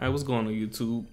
All right, what's going on YouTube?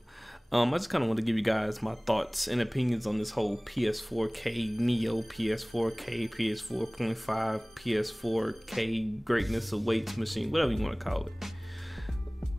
Um, I just kind of want to give you guys my thoughts and opinions on this whole PS4K Neo, PS4K, PS4.5, PS4K greatness awaits machine, whatever you want to call it.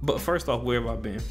But first off, where have I been?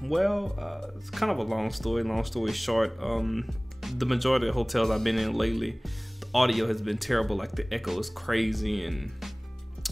Well, uh, it's kind of a long story. Long story short, um, the majority of hotels I've been in lately, the audio has been terrible. Like the echo is crazy, and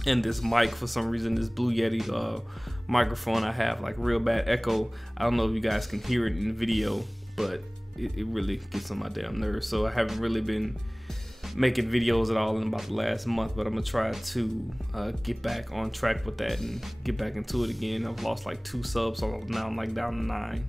and this mic for some reason, this Blue Yeti uh, microphone I have like real bad echo. I don't know if you guys can hear it in the video, but it, it really gets on my damn nerves. So I haven't really been making videos at all in about the last month, but I'm gonna try to uh, get back on track with that and get back into it again. I've lost like two subs, so now I'm like down to nine.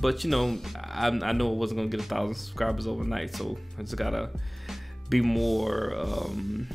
But you know, I, I know I wasn't gonna get a thousand subscribers overnight, so I just gotta be more, um,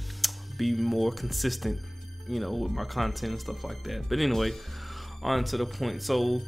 be more consistent you know, with my content and stuff like that. But anyway, on to the point. So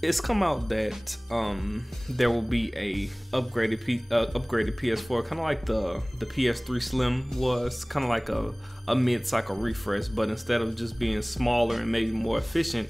it's come out that um, there will be a upgraded P, uh, upgraded PS4, kind of like the the PS3 Slim was, kind of like a a mid cycle refresh. But instead of just being smaller and maybe more efficient,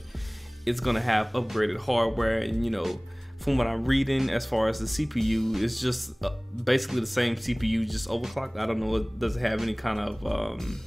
it's gonna have upgraded hardware. And you know, from what I'm reading, as far as the CPU, it's just uh, basically the same CPU, just overclocked. I don't know, it doesn't have any kind of um,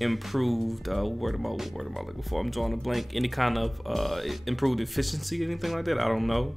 improved uh, word am I what word am I looking for? I'm drawing a blank. Any kind of uh, improved efficiency, anything like that? I don't know.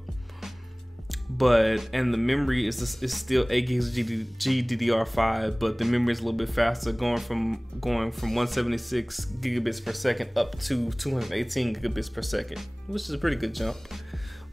But and the memory is is still 8 gigs GDDR5, but the memory is a little bit faster, going from going from 176 gigabits per second up to 218 gigabits per second, which is a pretty good jump.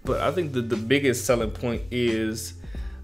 But I think that the biggest selling point is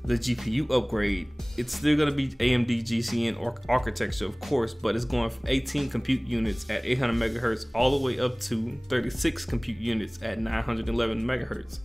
the GPU upgrade, it's still going to be AMD GCN architecture, of course, but it's going from 18 compute units at 800 megahertz all the way up to 36 compute units at 911 megahertz.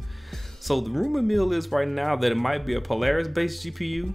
So the rumor mill is right now that it might be a Polaris based GPU,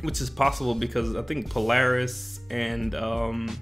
which is possible because I think Polaris and um,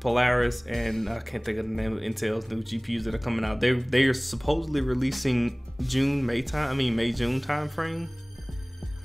Polaris and I can't think of the name of Intel's new GPUs that are coming out. They they are supposedly releasing June May time. I mean May June time frame,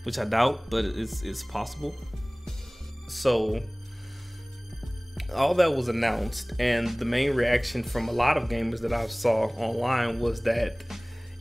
which I doubt, but it's it's possible. So all that was announced, and the main reaction from a lot of gamers that I saw online was that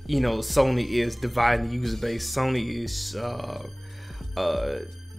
you know Sony is dividing the user base. Sony is uh, uh,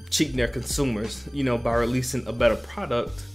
cheating their consumers, you know, by releasing a better product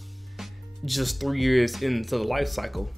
just three years into the life cycle.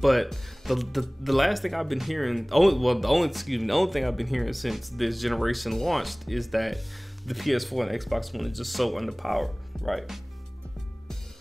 But the, the, the last thing I've been hearing, only well, the only excuse me, the only thing I've been hearing since this generation launched is that the PS4 and Xbox One is just so underpowered, right?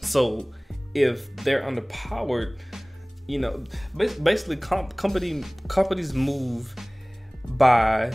So if they're underpowered, you know, basically comp- company companies move by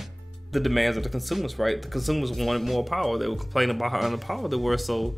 the demands of the consumers, right? The consumers wanted more power. They were complaining about how underpowered they were, so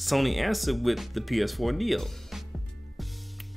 Sony answered with the PS4 Neo,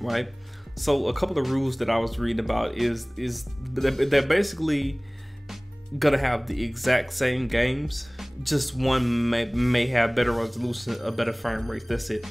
right? So a couple of rules that I was reading about is is they're basically gonna have the exact same games, just one may, may have better resolution, a better frame rate. That's it.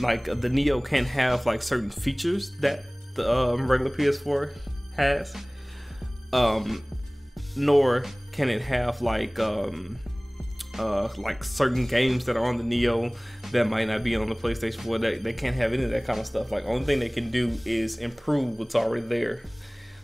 Like the Neo can't have like certain features that the um, regular PS4 has, um, nor can it have like um, uh, like certain games that are on the Neo that might not be on the PlayStation 4. They, they can't have any of that kind of stuff. Like only thing they can do is improve what's already there.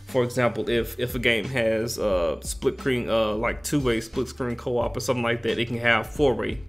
For example, if if a game has uh, split screen, uh, like two way split screen co op or something like that, it can have four way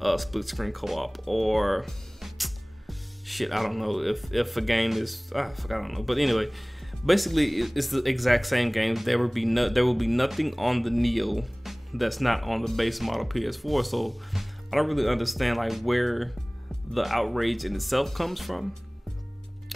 uh, split screen co op or shit. I don't know if if a game is ah, I don't know, but anyway, basically it's the exact same game. There will be no there will be nothing on the Neo that's not on the base model PS4. So I don't really understand like where the outrage in itself comes from.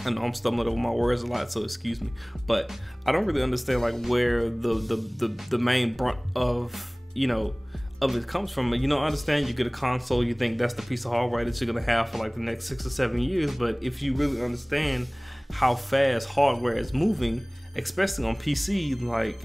I know I'm stumbling over my words a lot, so excuse me. But I don't really understand like where the the the, the main brunt of you know of it comes from. You know, I understand you get a console, you think that's the piece of hardware that you're gonna have for like the next six or seven years. But if you really understand how fast hardware is moving, especially on PC, like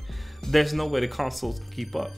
there's no way the consoles can keep up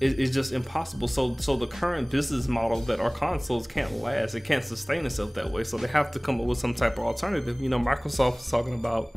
is just impossible. So so the current business model that our consoles can't last, it can't sustain itself that way. So they have to come up with some type of alternative. You know, Microsoft is talking about,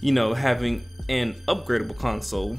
you know, having an upgradable console.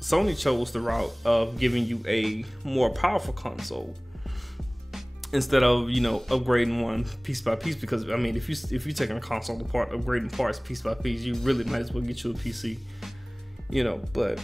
Sony chose the route of giving you a more powerful console. instead of you know upgrading one piece by piece because I mean if you if you're taking a console apart upgrading parts piece by piece you really might as well get you a PC you know but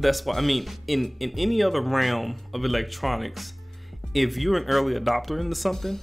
that's why I mean in in any other realm of electronics if you're an early adopter into something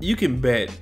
you can bet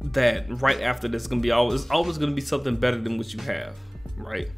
that right after this is gonna be always always gonna be something better than what you have right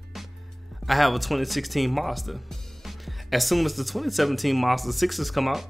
I have a 2016 Mazda as soon as the 2017 Mazda 6s come out,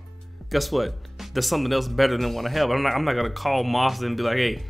guess what? There's something else better than what I have. I'm not, I'm not gonna call Mazda and be like, hey,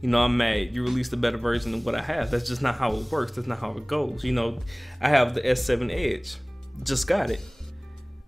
you know, I'm mad. You released a better version of what I have. That's just not how it works. That's not how it goes. You know, I have the S7 Edge, just got it.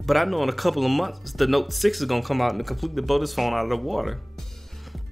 But I know in a couple of months, the Note 6 is gonna come out and completely blow this phone out of the water.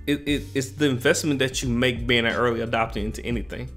It, it, it's the investment that you make being an early adopter into anything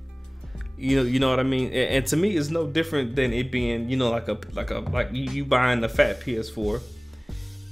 you know you know what i mean and, and, to me it's no different than it being you know like a like a like you, you buying the fat ps4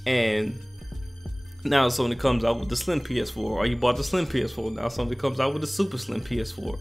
and now Sony comes out with the slim ps4 or you bought the slim ps4 now Sony comes out with the super slim ps4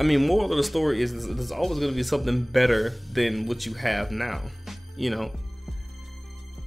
i mean moral of the story is there's always going to be something better than what you have now you know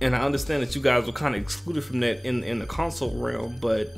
and i understand that you guys were kind of excluded from that in in the console realm but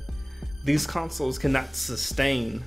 these consoles cannot sustain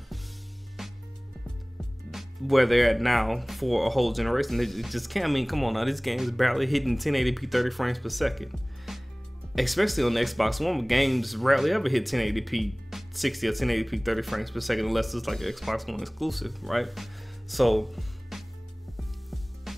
where they're at now for a whole generation. They just can't. I mean, come on now, this game is barely hitting 1080p 30 frames per second. Especially on the Xbox One, games rarely ever hit 1080p 60 or 1080p 30 frames per second unless it's like an Xbox One exclusive, right? So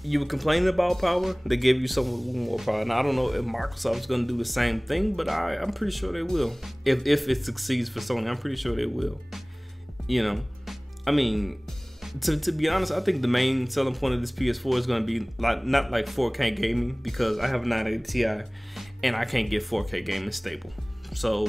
you were complaining about power, they gave you some more power. Now I don't know if Microsoft's gonna do the same thing, but I, I'm pretty sure they will. If if it succeeds for Sony, I'm pretty sure they will. You know, I mean, to, to be honest, I think the main selling point of this PS4 is going to be like not like 4K gaming because I have a 980 Ti and I can't get 4K gaming stable. So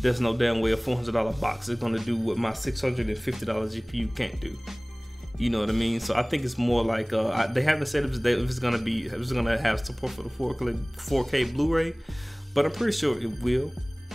there's no damn way a $400 box is to do what my $650 GPU can't do. You know what I mean? So I think it's more like uh, I, they haven't said if it's going to be if it's to have support for the 4K, 4K Blu-ray, but I'm pretty sure it will.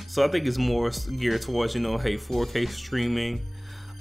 So I think it's more geared towards you know, hey, 4K streaming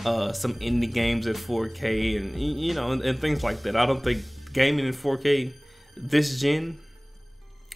uh, some indie games at 4K and you know and, and, things like that. I don't think gaming in 4K this gen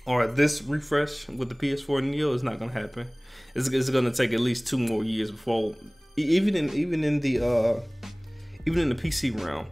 or this refresh with the PS4 Neo is not gonna happen. It's, it's gonna take at least two more years before even in even in the uh, even in the PC realm.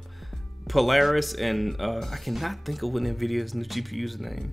Polaris and uh, I cannot think of what Nvidia's new GPU's name.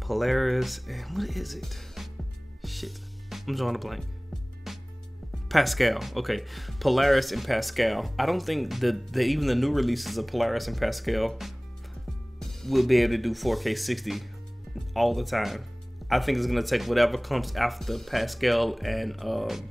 Polaris and what is it? Shit, I'm drawing a blank. Pascal. Okay, Polaris and Pascal. I don't think the even the new releases of Polaris and Pascal will be able to do 4K 60 all the time. I think it's gonna take whatever comes after Pascal and um,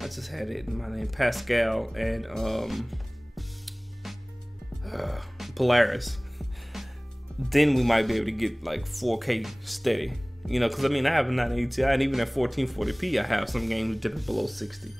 I just had it in my name, Pascal and um, uh, Polaris. Then we might be able to get like 4K steady. You know, because I mean, I have a 980 Ti, and even at 1440p, I have some games dipping below 60.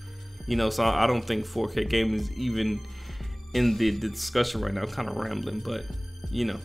You know, so I don't think 4K gaming is even in the, the discussion right now. Kind of rambling, but you know.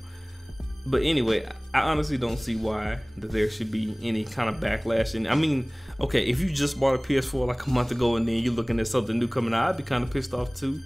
But anyway, I honestly don't see why that there should be any kind of backlash. And I mean, okay, if you just bought a PS4 like a month ago and then you're looking at something new coming out, I'd be kind of pissed off too.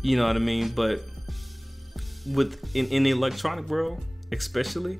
You know what I mean? But with in, in the electronic world, especially,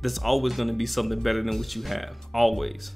there's always going to be something better than what you have. Always.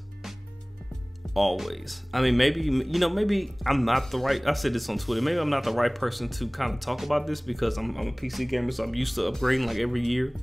Always. I mean, maybe, you know, maybe I'm not the right, I said this on Twitter, maybe I'm not the right person to kind of talk about this because I'm, I'm a PC gamer, so I'm used to upgrading like every year.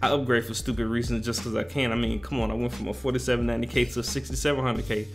I upgrade for stupid reasons just because I can. I mean, come on, I went from a 4790K to a 6700K,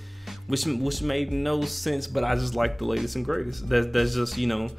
which which made no sense, but I just like the latest and greatest. That, that's just, you know,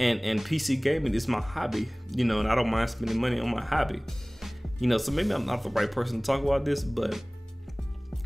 and, and PC gaming is my hobby, you know, and I don't mind spending money on my hobby. You know, so maybe I'm not the right person to talk about this, but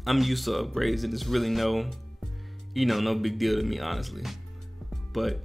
I'm used to upgrades and it's really no, you know, no big deal to me, honestly. But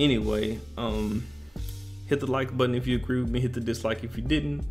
anyway, um, hit the like button if you agree with me, hit the dislike if you didn't.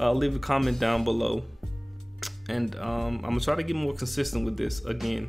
Uh, leave a comment down below. And um, I'm gonna try to get more consistent with this again.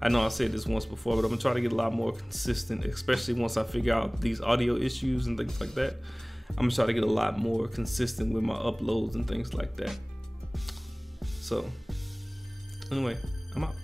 I know I said this once before, but I'm gonna try to get a lot more consistent, especially once I figure out these audio issues and things like that. I'm gonna try to get a lot more consistent with my uploads and things like that. So, anyway, I'm out.